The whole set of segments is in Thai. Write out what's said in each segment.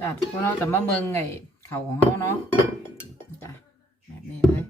จ้ะทุกคนเราจะมาเมืองไงเขาของเขาเนาะจ้ะแบบนี้เลย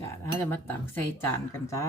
จ้ะแล้วจะมาตักใส่จานกันจ้า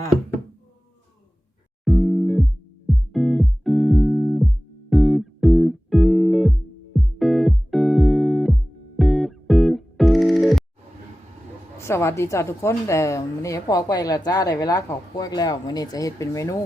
สวัสดีจ้าทุกคนแต่วันนี้พอไปแล้วจ้าได้เวลาเขากล้วยแล้ววันนี้จะเฮ็ดเป็นเมนู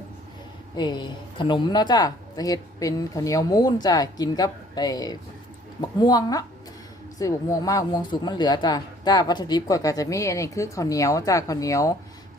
เอขนมเนาะจ้าจะเฮ็ดเป็นข้าวเหนียวมูนจ้ากินกับเอบักม่วงเนาะซื้อบักม่วงมากม่วงสุกมันเหลือจ้าจ้าวัตถุดิบก็จะมีอันนี้คือข้าวเหนียวจ้าข้าวเหนียว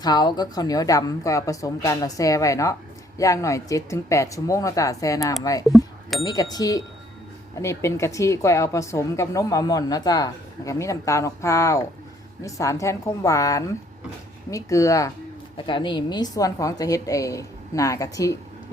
ขาวกับข้าวเหนียวดำก็เอาผสมกันแล้วแช่ไว้เนาะย่างหน่อยเจ็ดถึงแปดชั่วโมงเนาะจ้าแช่น้ำไว้ก็มีกะทิอันนี้เป็นกะทิก็เอาผสมกับนมอัลมอนด์นะจ้าแล้วก็มีน้ำตาลมะพร้าว มีสารแทนขมหวาน มีเกลือ แล้วก็นี่มีส่วนของจะเฮ็ดเอหนากะทิ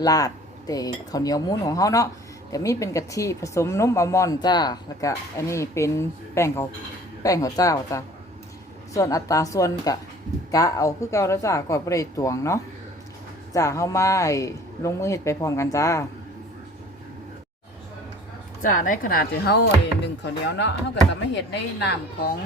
ลาดเตข้าวเหนียวมูนของเขาเนาะแต่มีเป็นกะทิผสมนมอัลมอนด์จ้า แล้วก็อันนี้เป็นแป้งเขาแป้งข้าวเจ้าจ้าส่วนอัตราส่วนกะกะเอาคือเก่าแล้วจ้าก่อนไปตวงเนาะจ้าเข้าไอ้ลงมือเฮ็ดไปพร้อมกันจ้าจ้าในขนาดที่เขาไอหนึ่งข้าวเหนียวเนาะเขาก็จะไม่เห็ดในน้ำของ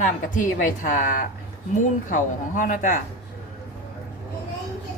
น้ำกะทิใบทามูนเข่าของเขานะจ้า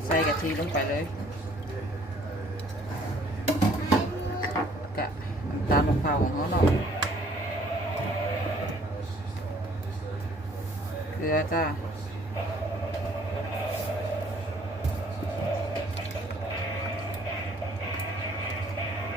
ใส่กะทิลงไปเลยกะน้ำตาลมะพร้าวของเขาเนาะเกลือจ้า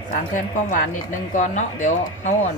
สารแทนความหวานนิดนึงก่อนเนาะเดี๋ยวเขาอ่อน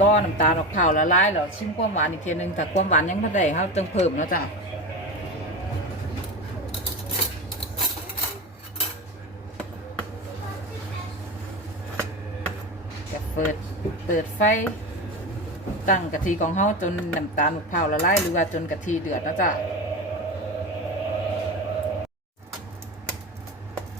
ล่อน้ำตาลออกเผาละลายแล้วชิมความหวานอีกทีนึงแต่ความหวานยังไม่ได้ครับจึงเพิ่มแล้วจ้ะจะเปิดเปิดไฟตั้งกะทิของเขาจนน้ำตาลมะพร้าละลายหรือว่าจนกะทิเดือดแล้วจ้ะ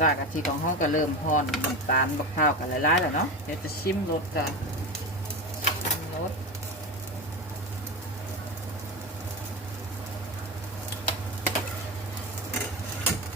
จากกะทิของเขาก็เริ่มพอนน้ำตาลมะพร้าวกันละลายแล้วเนาะเดี๋ยวจะชิมรสจ้ะชิมรส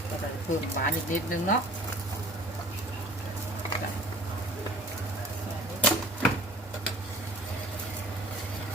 ก็จะเพิ่มหวานอีกนิดนึงเนาะ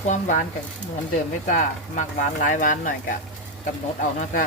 ความหวานกันเหมือนเดิมไม่จ้ามักหวานหลายหวานหน่อยกะกำหนดเอาเนาะจ้า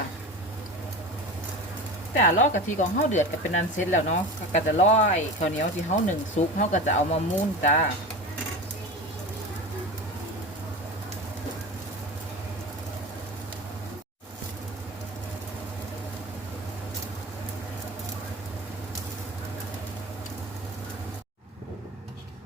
แต่ลอกกะทิของเฮาเดือดก็เป็นอันเสร็จแล้วเนาะก็จะร้อยข้าวเหนียวที่เฮาหนึ่งซุปเฮาก็จะเอามามุนจ้า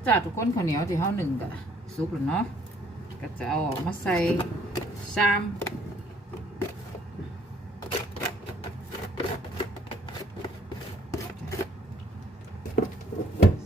จ้าทุกคนข้าวเหนียวที่เฮาหนึ่งกะซุปแล้วเนาะก็จะเอาออกมาใส่ชาม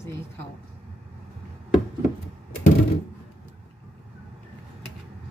สีเขา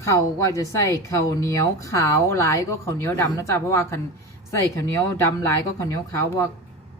เขาว่าจะใส่ข้าวเหนียวขาวหลายก็ข้าวเหนียวดำนะจ๊ะเพราะว่าคันใส่ข้าวเหนียวดำหลายก็ข้าวเหนียวขาวเพราะว่า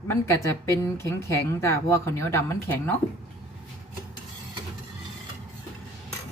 มันก็จะเป็นแข็งๆจ้ะเพราะว่าข้าวเหนียวดำมันแข็งเนาะ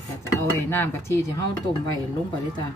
ก็จะเอาไอ้น้ำกะทิที่เฮาต้มไว้ลงไปเลยจ้ะ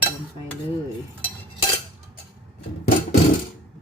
ใส่ลงไปเลย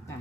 จ้ะ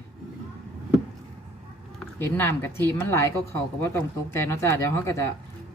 เห็นน้ำกะทิมันหลายก็เขาก็ว่าต้องตกใจเนาะจ้ะเดี๋ยวเขาก็จะ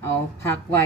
เอาพักไว้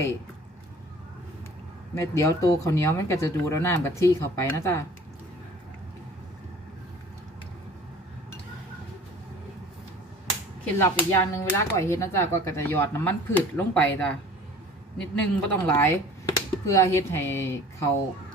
เม็ดเดียวตัวข้าวเหนียวมันก็จะดูแล้วน้ำกะทิเข้าไปนะจ้ะเคล็ดลับอีกอย่างหนึ่งเวลาก่อยเฮ็ดนะจ๊ะก็จะหยอดน้ำมันพืชลงไปจ้ะนิดนึงไม่ต้องหลาย เพื่อเฮ็ดให้เขา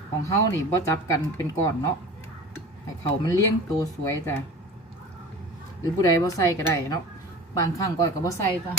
ของเฮานี่บ่จับกันเป็นก้อนเนาะให้เขามันเลี้ยงตัวสวยจ้ะหรือผู้ใดบ่ใส่ก็ได้เนาะ บางครั้งก่อยก็บ่ใส่จ้ะ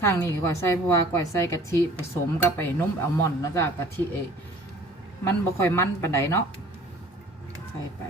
ข้างนี้ก่อยใส่เพราะว่าก่อยใส่กะทิผสมกับไปนมอัลมอนด์นะจ๊ะกะทิเอมันบ่ค่อยมันปานใดเนาะใส่ไป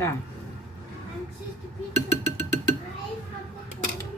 จ้ะ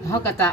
เขาก็จะ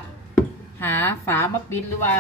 หาฝามาปิดหรือว่า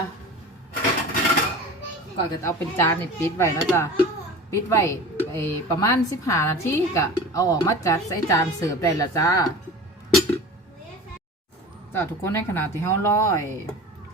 ก็จะเอาเป็นจานนี่ปิดไว้นะจ๊ะปิดไว้ ไอประมาณสิบห้านาทีก็เอาออกมาจัดใส่จานเสิร์ฟได้ละจ้าจ้าทุกคนในขณะที่เฮาลอย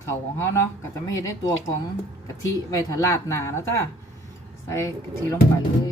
เข่าของเฮาเนาะก็จะไม่เห็นในตัวของกะทิไวทาราดหนาแล้วจ้าใส่กะทิลงไปเลย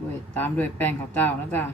ด้วยตามด้วยแป้งข้าวเจ้านะจ้า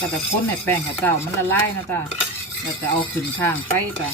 ก็จะค้นในแป้งข้าวเจ้ามันละลายนะจ้าเราจะเอาขึ้นข้างไปจ้ะ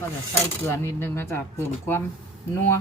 ก็จะใส่เกลือนิดนึงนะจ๊ะเพิ่มความนัว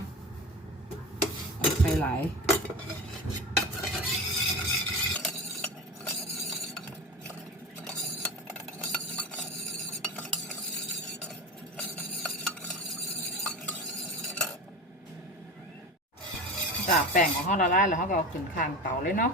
เอาใส่หลายจากแป้งของเขาละลายแล้วเขาก็เอาขึ้นข้างเตาเลยเนาะ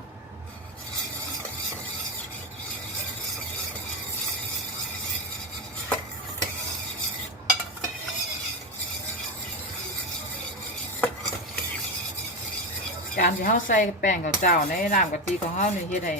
การที่เขาใส่แป้งกับเจ้าในน้ำกะทิของเขาเนี่ยเฮ็ดให้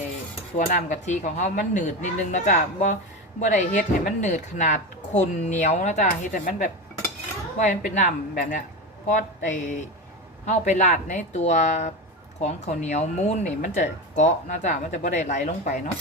ตัวน้ำกะทิของเขามันหนืดนิดนึงนะจ๊ะบ่บ่ได้เฮ็ดให้มันหนืดขนาดคนเหนียวนะจ๊ะเฮ็ดให้มันแบบว่ามันเป็นน้ำแบบเนี้ยเพราะไอเข้าไปราดในตัวของข้าวเหนียวมูนนี่มันจะเกาะนะจ๊ะมันจะบ่ได้ไหลลงไปเนาะ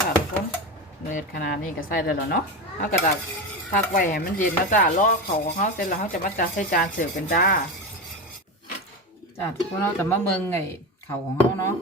จ้ะทุกคนเนื ดขนาดนี้ก็ใส่ได้แล้วเนาะเขาก็จะพักไว้ให้มันเย็นนะจ๊ะลอกเขาของเขาเสร็จแล้วเขาจะมาจัดใส่จานเสิร์ฟเป็นจ้าจ้ะทุกคนเราจะมาเมืองไงเขาของเขาเนาะ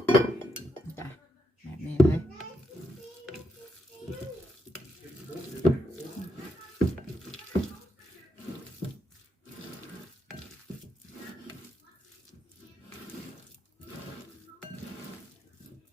จ้ะแบบนี้เลย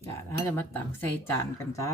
จ้ะแล้วเราจะมาตักใส่จานกันจ้า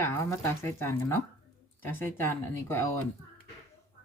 จ้ะเอามาตักใส่จานกันเนาะจะใส่จานอันนี้ก็เอา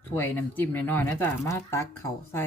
ถ้วยน้ำจิ้มน้อยๆนะจ๊ะมาตักเข่าใส่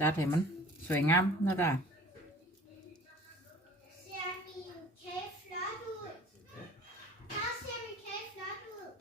จัดให้มันสวยงามนะจ๊ะ Ser min kage flot ud? Der ser min kage flot ud.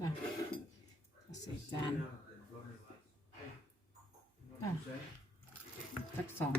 จ้ะใส่จานสักสอง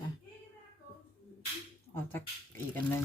จ้ะ เอาสักอีกอันหนึ่ง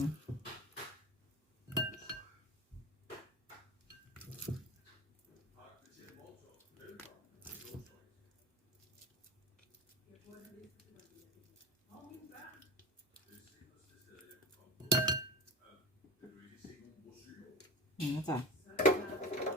นี่จ้ะ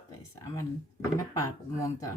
ใส่สามันแม่ปาดม่วงจ้ะ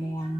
ม่วง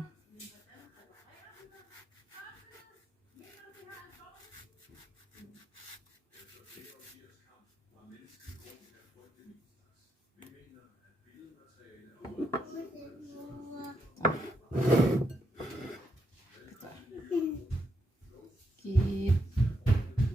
กรีด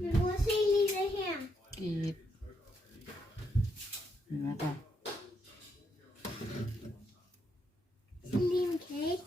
Men prøv at se lige det her. กรีดนี่นะจ๊ะ Se lige min kage.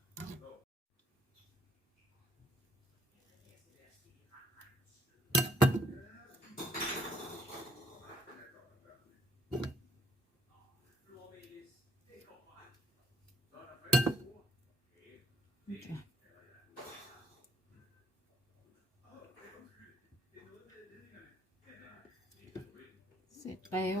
เสร็จ แล้ว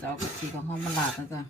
จะเอากระทิของห้องมาลาดนะจ๊ะ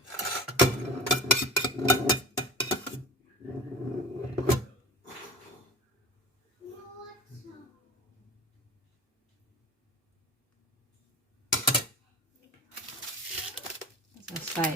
จะใส่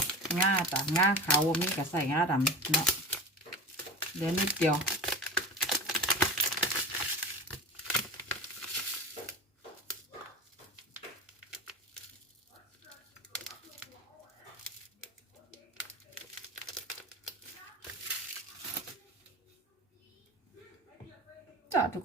ง่าจ้ะง่าขาวมีก็ใส่ง่าดำเนาะเดี๋ยวนิดเดียว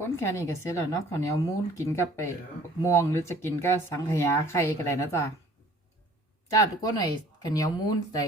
กคนแค่นี้ก็เสร็จแล้วเนาะข้าวเหนียวมูนกินกับไปบักม่วงหรือจะกินกับสังขยาไข่ก็ได้นะจ้ะจ้าทุกคนไอ้ข้าวเหนียวมูนใส่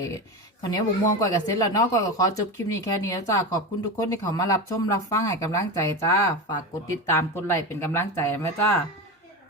ข้าวเหนียวบักม่วงก้อยก็เสร็จแล้วเนาะก้อยก็ขอจบคลิปนี้แค่นี้นะจ้าขอบคุณทุกคนที่เข้ามารับชมรับฟังให้กำลังใจจ้าฝากกดติดตามกดไลค์เป็นกำลังใจนะแม่จ้า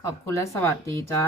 ขอบคุณและสวัสดีจ้า